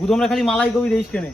গুদমরা খালি মালাই কবি দেশ কেনে।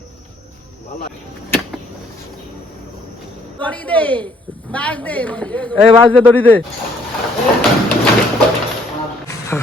এই বাস দে দড়ি দে।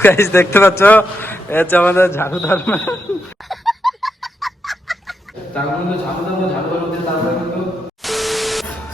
গাইস দেখতে পাচ্ছ? এ হচ্ছে আমাদের ঝাড়ু ধর্ম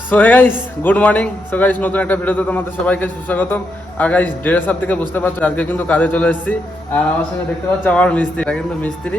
so hey guys good morning so guys নতুন একটা ভিডিওতে তোমাদের সবাইকে সুস্বাগতম। আর গাইস ড্রেস আপ থেকে বুঝতে পারছ, আজকে কিন্তু কাজে চলে এসেছি। আর আমার সঙ্গে দেখতে পাচ্ছ আমার মিস্ত্রি। কিন্তু মিস্ত্রি।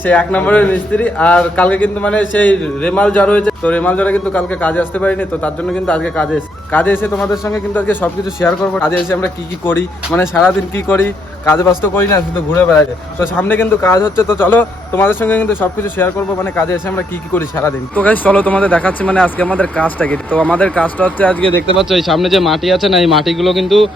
সে এক নম্বরের মিস্ত্রি। আর কালকে কিন্তু মানে সেই রেমাল জ্বর হয়েছে। তো রেমাল জ্বরে কিন্তু কালকে কাজে আসতে পারিনি। তো তার জন্য কিন্তু আজকে কাজে কাজে এসে তোমাদের সঙ্গে কিন্তু আজকে সবকিছু শেয়ার করব। কাজে এসে আমরা কি কি করি? মানে সারাদিন কি করি? কাজ বাস্ত করি না শুধু ঘুরে বেড়াই। তো সামনে কিন্তু কাজ হচ্ছে তো চলো তোমাদের সঙ্গে কিন্তু সবকিছু শেয়ার করব মানে কাজে এসে আমরা কি কি করি সারাদিন। তো গাইস চলো তোমাদের দেখাচ্ছি মানে আজকে আমাদের কাজটা কি। তো আমাদের কাজটা হচ্ছে আজকে দেখতে পাচ্ছ এই সামনে যে মাটি আছে না এই মাটিগুলো কিন্তু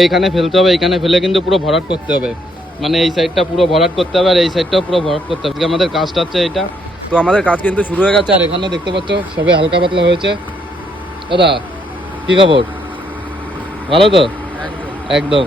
এইখানে ফেলতে হবে এইখানে ফেলে কিন্তু পুরো ভরাট করতে হবে। মানে এই সাইডটা পুরো ভরাট করতে হবে আর এই সাইডটাও পুরো ভরাট করতে হবে। আজকে আমাদের কাজটা হচ্ছে এইটা। তো আমাদের কাজ কিন্তু শুরু হয়ে গেছে আর এখানে দেখতে পাচ্ছ সবে হালকা পাতলা হয়েছে। দাদা কি খবর? ভালো তো? একদম।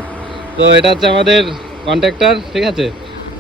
তো এটা হচ্ছে আমাদের কন্ট্রাক্টর ঠিক আছে?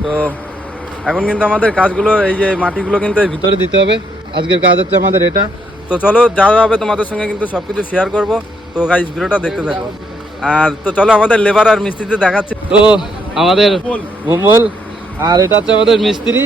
তো এখন কিন্তু আমাদের কাজগুলো এই যে মাটিগুলো কিন্তু ভিতরে দিতে হবে। আজকের কাজ হচ্ছে আমাদের এটা। তো চলো যা যা হবে তোমাদের সঙ্গে কিন্তু সব কিছু শেয়ার করব। তো গাইজ ভিডিওটা দেখতে থাকো। আর তো চলো আমাদের লেবার আর মিস্ত্রিতে দেখাচ্ছে। তো আমাদের ভুমল আর এটা হচ্ছে আমাদের মিস্ত্রি।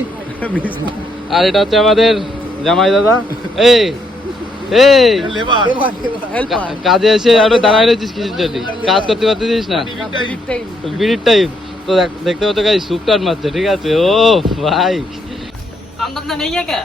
আর এটা হচ্ছে আমাদের জামাই দাদা। এই এই কা- কাজে এসে আরো দাঁড়ায় রয়েছিস কিছুর জন্য কাজ করতে পারতেছিস না বিড়ির টাইম তো দেখ- দেখতে পাচ্ছ গাই সুপটান মারছে ঠিক আছে ও ভাই काम धंधा नहीं है क्या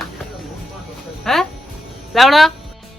हैं लावड़ा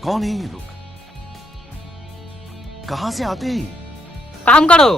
कौन है ये लोग कहां से आते हैं ये? काम करो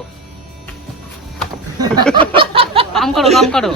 काम करो काम करो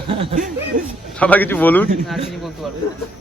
সবাই কিছু বলুন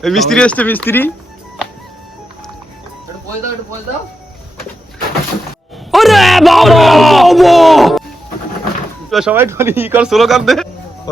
এই মিস্ত্রি এসছে মিস্ত্রি সবাই খালি ই কর স্লোগান দে। ও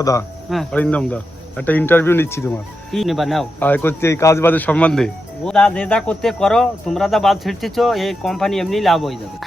হ্যাঁ। অরিন্দম দা একটা ইন্টারভিউ নিচ্ছি তোমার। কি নেবা নাও। আর করছে এই কাজ বাজের সম্বন্ধে ও দা যে দা করতে করো তোমরা দা বাদ ছিড়তেছো এই কোম্পানি এমনি লাভ হয়ে যাবে।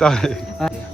তাই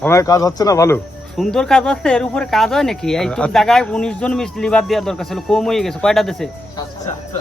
আমার কাজ হচ্ছে না ভালো? সুন্দর কাজ আছে এর উপরে কাজ হয় নাকি? এইটুকু জায়গায় উনিশ জন মিস্ত্রি লিভার দেওয়ার দরকার ছিল কম হয়ে গেছে কয়টা দেশে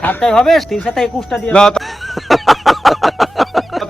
সাতটাই হবে তিন সাথে একুশটা দিয়ে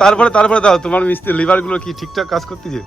তারপরে তারপরে দাও তোমার মিস্ত্রি লিভারগুলো কি ঠিকঠাক কাজ করতেছে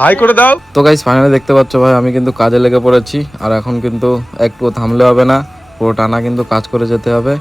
হাই করে দাও। তো গাইস ফাইনালি দেখতে পাচ্ছ ভাই আমি কিন্তু কাজে লেগে পড়েছি আর এখন কিন্তু একটু থামলে হবে না পুরো টানা কিন্তু কাজ করে যেতে হবে।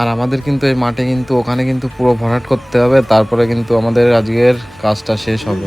আর আমাদের কিন্তু এই মাঠে কিন্তু ওখানে কিন্তু পুরো ভরাট করতে হবে তারপরে কিন্তু আমাদের আজকের কাজটা শেষ হবে।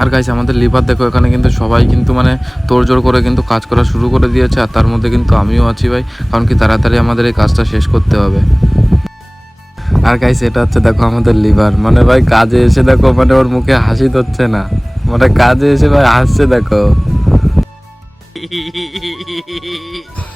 আর গাইস আমাদের লিভার দেখো, এখানে কিন্তু সবাই কিন্তু মানে তোড়জোড় করে কিন্তু কাজ করা শুরু করে দিয়েছে, আর তার মধ্যে কিন্তু আমিও আছি ভাই, কারণ কি তাড়াতাড়ি আমাদের এই কাজটা শেষ করতে হবে। আর গাইস এটা হচ্ছে দেখো আমাদের লিভার মানে ভাই কাজে এসে দেখো মানে ওর মুখে হাসি ধরছে না। মানে কাজে এসে ভাই হাসছে দেখো।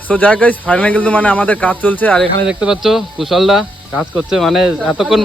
সো যাক গাইস ফাইনালি কিন্তু মানে আমাদের কাজ চলছে, আর এখানে দেখতে পাচ্ছ, কুশলদা কাজ করছে মানে এতক্ষণ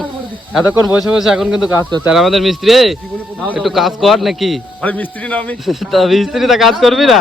এতক্ষণ বসে বসে এখন কিন্তু কাজ করছে। আর আমাদের মিস্ত্রি একটু কাজ কর নাকি? আরে মিস্ত্রি না মিস্ত্রি তা কাজ করবি না?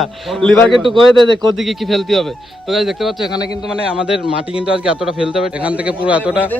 লিভারকে একটু কয়ে দে যে কোদিকে কি ফেলতে হবে। তো গাইস দেখতে পাচ্ছ এখানে কিন্তু মানে আমাদের মাটি কিন্তু আজকে এতটা ফেলতে হবে এখান থেকে পুরো এতটা আর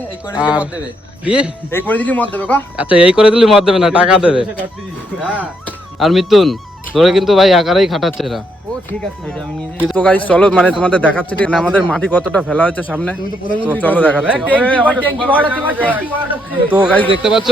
এই করে দিলি মত আচ্ছা, দেবে না টাকা দেবে। হ্যাঁ। আর মিতুন তোরা কিন্তু ভাই একারাই খাটাচ্ছে না ও ঠিক আছে। চলো মানে তোমাদের দেখাচ্ছি ঠিক না আমাদের মাটি কতটা ফেলা হয়েছে সামনে। তো চলো দেখাচ্ছি। তো গাড়ি দেখতে পাচ্ছ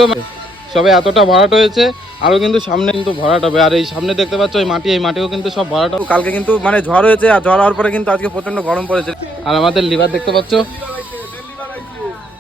সবে এতটা ভরাট হয়েছে আরও কিন্তু সামনে কিন্তু ভরাট হবে। আর এই সামনে দেখতে পাচ্ছ এই মাটি এই মাটিও কিন্তু সব ভরাট হবে। কালকে কিন্তু মানে ঝড় হয়েছে আর ঝড় হওয়ার পরে কিন্তু আজকে প্রচণ্ড গরম পড়েছে। আর আমাদের লিভার দেখতে পাচ্ছ?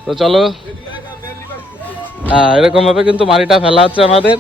তো চলো। হ্যাঁ এরকম ভাবে কিন্তু মাটিটা ফেলা হচ্ছে আমাদের।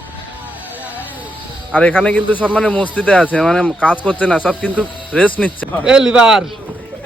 আর এখানে কিন্তু সব মানে মস্তিতে আছে মানে কাজ করছে না সব কিন্তু রেস্ট নিচ্ছে। এ লিভার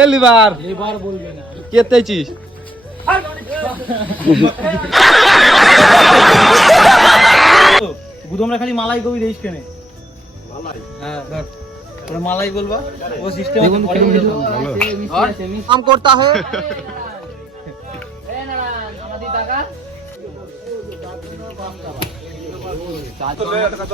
এ লিভার। লিভার বলবে না। কে চাইছিস গুদমরা খালি মালাই কবি দেইস কেনে। মালাই? হ্যাঁ ধর। মালাই বলবা। ও সিস্টেম কাম করতা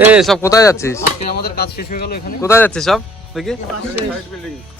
হে সব কোথায় যাচ্ছিস? আমাদের কাজ শেষ হয়ে গেল এখানে। কোথায় যাচ্ছিস সব? দেখি।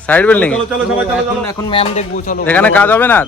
সাইড বিল্ডিং এখন এখন ম্যাম দেখব চলো। এখানে কাজ হবে না?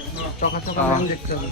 চকা চকা ম্যাম দেখতে হবে।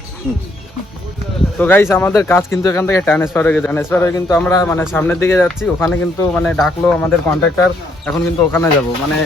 তো গাইস আমাদের কাজ কিন্তু এখান থেকে ট্রান্সফার হয়ে গেছে। ট্রান্সফার হয়ে কিন্তু আমরা মানে সামনের দিকে যাচ্ছি। ওখানে কিন্তু মানে ডাকলো আমাদের কন্ট্রাক্টর এখন কিন্তু ওখানে যাব। মানে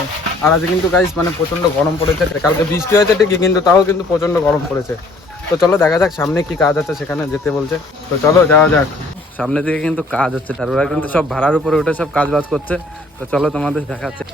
আর আজকে কিন্তু গাইস মানে প্রচণ্ড গরম পড়েছে। কালকে বৃষ্টি হয়েছে ঠিকই, কিন্তু তাও কিন্তু প্রচণ্ড গরম পড়েছে। তো চলো দেখা যাক, সামনে কি কাজ আছে সেখানে যেতে বলছে। তো চলো যাওয়া যাক। সামনের দিকে কিন্তু কাজ হচ্ছে। তার ওরা কিন্তু সব ভাড়ার উপরে উঠে সব কাজ বাজ করছে। তো চলো তোমাদের দেখাচ্ছে।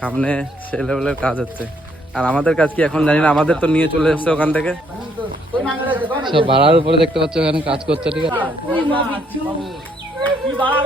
সামনে সে লেভেলের কাজ হচ্ছে। আর আমাদের কাজ কি এখন জানি না আমাদের তো নিয়ে চলে এসছে ওখান থেকে। সব ভাড়ার উপরে দেখতে পাচ্ছ ওখানে কাজ করছে ঠিক আছে?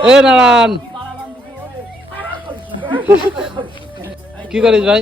এ নারায়ণ! কি করিস ভাই?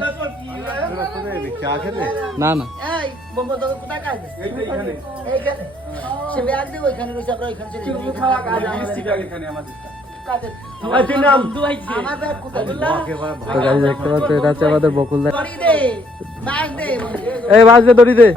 না না। এই বোম্ব তোকে কোথায় কাজ আছে? এইখানে। গাড়ি দেখতে পাচ্ছ এটা হচ্ছে আমাদের। এই বাস দে দড়ি দে।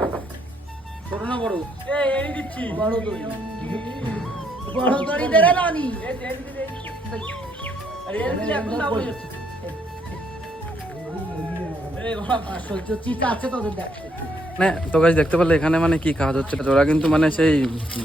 দেখতে। পারলে এখানে মানে কি কাজ হচ্ছে? ওরা কিন্তু মানে সেই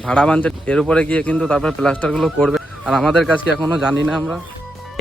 ভাড়া বানছে। এর উপরে গিয়ে কিন্তু তারপর প্লাস্টারগুলো করবে। আর আমাদের কাজ কি এখনও জানি না আমরা?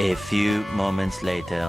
A few moments later.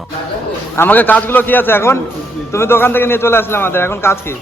আমাকে কাজগুলো কি আছে এখন? তুমি দোকান থেকে নিয়ে চলে আসলে আমাদের এখন কাজ কি?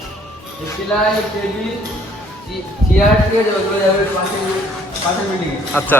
আচ্ছা।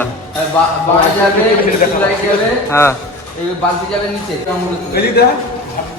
হ্যাঁ।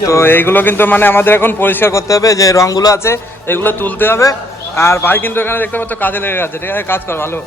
তো এইগুলো কিন্তু মানে আমাদের এখন পরিষ্কার করতে হবে যে রংগুলো আছে এগুলো তুলতে হবে। আর ভাই কিন্তু এখানে দেখতে পাচ্ছ কাজে লেগে গেছে ঠিক আছে? কাজ কর ভালো।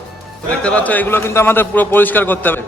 দেখতে পাচ্ছ এগুলো কিন্তু আমাদের পুরো পরিষ্কার করতে হবে।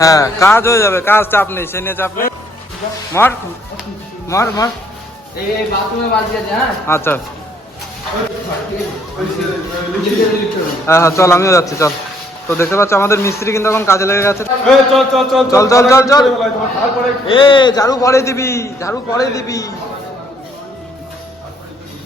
হ্যাঁ কাজ হয়ে যাবে কাজ চাপ নেই সে নিয়ে চাপ নেই। মার মার মার। আচ্ছা। হ্যাঁ হ্যাঁ চল আমিও যাচ্ছি চল। তো দেখতে পাচ্ছ আমাদের মিস্ত্রি কিন্তু এখন কাজে লেগে গেছে। চল চল চল চল এ ঝাড়ু পরে দিবি ঝাড়ু পরে দিবি।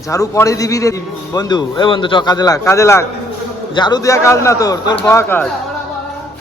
ঝাড়ু পরে দিবি রে। বন্ধু, এ বন্ধু, চ, কাজে লাগ কাজে লাগ। ঝাড়ু দেওয়া কাজ না তোর তোর বড় কাজ।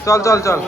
চল চল চল।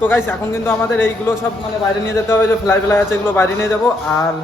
তো গাইস এখন কিন্তু আমাদের এইগুলো সব মানে বাইরে নিয়ে যেতে হবে, যে ফ্লাই ফ্লাই আছে এগুলো বাইরে নিয়ে যাব, আর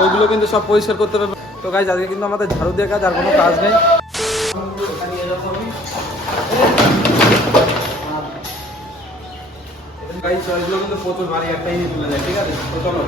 ওইগুলো কিন্তু সব পরিষ্কার করতে হবে। তো গাইস আজকে কিন্তু আমাদের ঝাড়ু দেওয়া কাজ আর কোনো কাজ নেই। কিন্তু প্রচুর বাড়ি একটাই নিয়ে যায়, ঠিক আছে? তো চলো।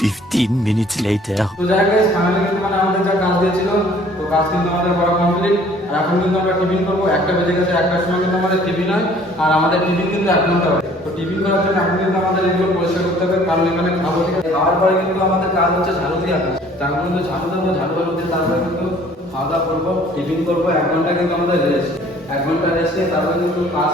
15 minutes later. তো যাই guys, finally কিন্তু মানে আমাদের যা কাজ দিয়েছিল তো কাজ কিন্তু আমাদের করা কমপ্লিট আর এখন কিন্তু আমরা টিফিন করব। একটা বেজে গেছে একটার সময় কিন্তু আমাদের টিফিন হয়। আর আমাদের টিফিন কিন্তু এক ঘণ্টা হয় তো টিফিন করার জন্য এখন কিন্তু আমাদের এগুলো পরিষ্কার করতে হবে কারণ এখানে খাব খাওয়ার পরে কিন্তু আমাদের কাজ হচ্ছে ঝাড়ু দেওয়া। কাজ তখন কিন্তু ঝাড়ু দেবো ঝাড়ু দেবো দিয়ে তারপরে কিন্তু খাওয়া দাওয়া করব টিফিন করব। এক ঘণ্টা কিন্তু আমাদের রেস্ট এক ঘণ্টা রেস্টে তারপরে কিন্তু কাজ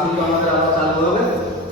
কিন্তু আমাদের আবার চালু হবে।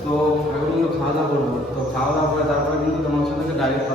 তো এখন কিন্তু খাওয়া দাওয়া করব। তো খাওয়া দাওয়া করে তারপরে কিন্তু তোমার সাথে ডাইরেক্ট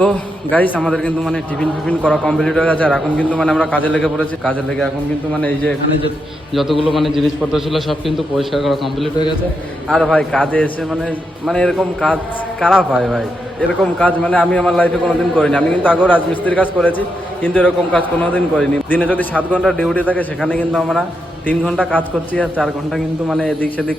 তো গাইস আমাদের কিন্তু মানে টিফিন ফিফিন করা কমপ্লিট হয়ে গেছে। আর এখন কিন্তু মানে আমরা কাজে লেগে পড়েছি। কাজে লেগে এখন কিন্তু মানে এই যে এখানে যে যতগুলো মানে জিনিসপত্র ছিল, সব কিন্তু পরিষ্কার করা কমপ্লিট হয়ে গেছে। আর ভাই, কাজে এসে মানে মানে এরকম কাজ খারাপ হয় ভাই? এরকম কাজ মানে আমি আমার লাইফে কোনোদিন করিনি। আমি কিন্তু আগেও রাজমিস্ত্রির কাজ করেছি, কিন্তু এরকম কাজ কোনোদিন করিনি। দিনে যদি সাত ঘণ্টা ডিউটি থাকে, সেখানে কিন্তু আমরা তিন ঘণ্টা কাজ করছি আর চার ঘণ্টা কিন্তু মানে এদিক সেদিক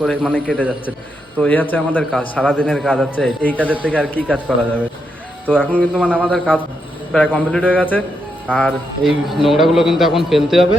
করে মানে কেটে যাচ্ছে। তো এই হচ্ছে আমাদের কাজ, সারাদিনের কাজ হচ্ছে এই কাজের থেকে আর কি কাজ করা যাবে? তো এখন কিন্তু মানে আমাদের কাজ প্রায় কমপ্লিট হয়ে গেছে। আর এই নোংরাগুলো কিন্তু এখন ফেলতে হবে।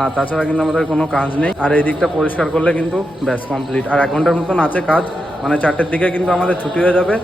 আর তাছাড়া কিন্তু আমাদের কোনো কাজ নেই। আর এই দিকটা পরিষ্কার করলে কিন্তু ব্যাস কমপ্লিট আর এক ঘণ্টার মতন আছে কাজ। মানে চারটের দিকে কিন্তু আমাদের ছুটি হয়ে যাবে।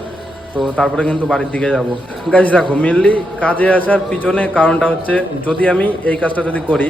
তো তারপরে কিন্তু বাড়ির দিকে যাব। গাইজ দেখো মেনলি কাজে আসার পিছনে কারণটা হচ্ছে যদি আমি এই কাজটা যদি করি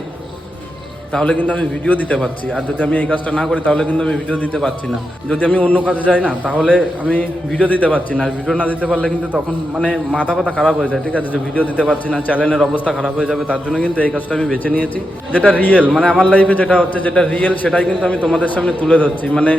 তাহলে কিন্তু আমি ভিডিও দিতে পারছি। আর যদি আমি এই কাজটা না করি, তাহলে কিন্তু আমি ভিডিও দিতে পারছি না। যদি আমি অন্য কাজে যাই না, তাহলে আমি ভিডিও দিতে পারছি না। আর ভিডিও না দিতে পারলে কিন্তু তখন মানে মাথা পাতা খারাপ হয়ে যায়। ঠিক আছে, যে ভিডিও দিতে পারছি না চ্যানেলের অবস্থা খারাপ হয়ে যাবে, তার জন্য কিন্তু এই কাজটা আমি বেছে নিয়েছি। যেটা রিয়েল মানে আমার লাইফে যেটা হচ্ছে, যেটা রিয়েল সেটাই কিন্তু আমি তোমাদের সামনে তুলে ধরছি। মানে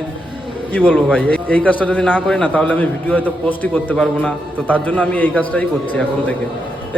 কি বলব ভাই, এই কাজটা যদি না করি না, তাহলে আমি ভিডিও হয়তো পোস্টই করতে পারব না। তো তার জন্য আমি এই কাজটাই করছি এখন থেকে।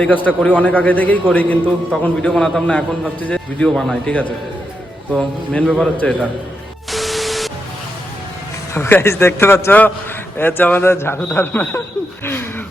এই কাজটা করি, অনেক আগে থেকেই করি, কিন্তু তখন ভিডিও বানাতাম না, এখন ভাবছি যে ভিডিও বানাই, ঠিক আছে? তো মেন ব্যাপার হচ্ছে এটা। দেখতে পাচ্ছ? হচ্ছে আমাদের ঝাড়ু ধারনা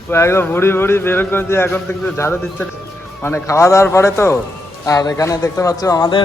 ও একদম বুড়ি বুড়ি বের করে দিয়ে এখন দেখতে ঝাড়ু দিচ্ছে। মানে খাওয়া দাওয়ার পরে তো। আর এখানে দেখতে পাচ্ছ আমাদের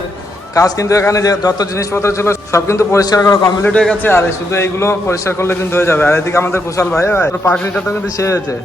কাজ কিন্তু এখানে যে যত জিনিসপত্র ছিল, সব কিন্তু পরিষ্কার করা কমপ্লিট হয়ে গেছে। আর শুধু এইগুলো পরিষ্কার করলে কিন্তু হয়ে যাবে। আর এদিকে আমাদের কুশাল ভাই ভাই পুরো পাখড়িটা তো কিন্তু সে হয়েছে।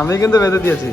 আমি কিন্তু বেঁধে দিয়েছি।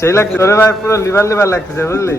সেই লাগছে ওরে ভাই পুরো লিভার লিভার লাগতেছে বুঝলি?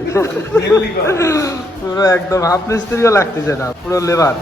পুরো একদম হাফ মিস্ত্রিও লাগতেছে না পুরো লেবার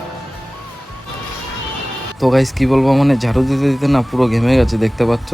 তো গাইস কি বলব মানে ঝাড়ু দিতে দিতে না পুরো ঘেমে গেছে দেখতে পাচ্ছ?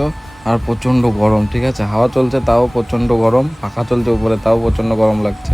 আর প্রচণ্ড গরম ঠিক আছে? হাওয়া চলছে তাও প্রচণ্ড গরম পাখা চলছে উপরে তাও প্রচণ্ড গরম লাগছে।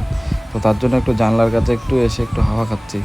তো তার জন্য একটু জানলার কাছে একটু এসে একটু হাওয়া খাচ্ছি।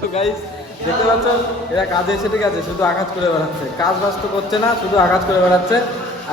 তো গাইস দেখতে পাচ্ছ? এরা কাজে এসে ঠিক আছে? শুধু আঘাত করে বেড়াচ্ছে। কাজ বাজ তো করছে না, শুধু আঘাত করে বেড়াচ্ছে।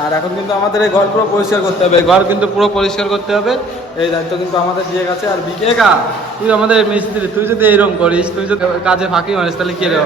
আর এখন কিন্তু আমাদের এই ঘর পুরো পরিষ্কার করতে হবে। ঘর কিন্তু পুরো পরিষ্কার করতে হবে। এই দায়িত্ব কিন্তু আমাদের দিয়ে গেছে। আর বিকে কা তুই আমাদের মিস্ত্রি তুই যদি এইরকম করিস, তুই যদি কাজে ফাঁকি মারিস, তাহলে কি রে?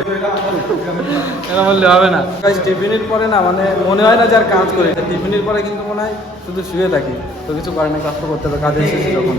এরকম বললে হবে না। টিফিনের পরে না মানে মনে হয় না যে আর কাজ করি। টিফিনের পরে কিন্তু মনে হয় শুধু শুয়ে থাকি। তো কিছু করে না কাজ তো করতে হবে। কাজে এসেছি যখন।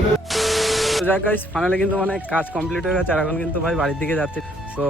তো যাক গাইস ফাইনালি কিন্তু মানে কাজ কমপ্লিট হয়ে গেছে। আর এখন কিন্তু ভাই বাড়ির দিকে যাচ্ছে। তো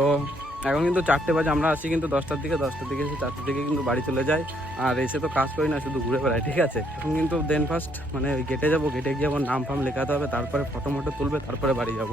এখন কিন্তু চারটে বাজে, আমরা আসি কিন্তু দশটার দিকে দশটার দিকে এসে চারটের দিকে কিন্তু বাড়ি চলে যাই। আর এসে তো কাজ করি না, শুধু ঘুরে বেড়াই, ঠিক আছে? এখন কিন্তু দেন ফার্স্ট মানে গেটে যাব গেটে গিয়ে আমার নাম ফাম লেখাতে হবে, তারপরে ফটো মটো তুলবে, তারপরে বাড়ি যাব।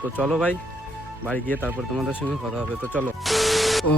তো চলো ভাই, বাড়ি গিয়ে তারপরে তোমাদের সঙ্গে কথা হবে, তো চলো। ও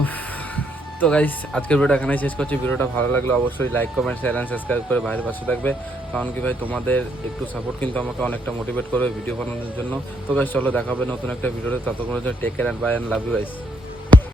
তো গাইস আজকের ভিডিওটা এখানেই শেষ করছি। ভিডিওটা ভালো লাগলে অবশ্যই like comment share and subscribe করে ভাইয়ের পাশে থাকবে। কারণ কি ভাই, তোমাদের একটু সাপোর্ট কিন্তু আমাকে অনেকটা মোটিভেট করবে ভিডিও বানানোর জন্য। তো গাইস চলো দেখাবে নতুন একটা ভিডিওতে ততক্ষণ take care and bye and love you guys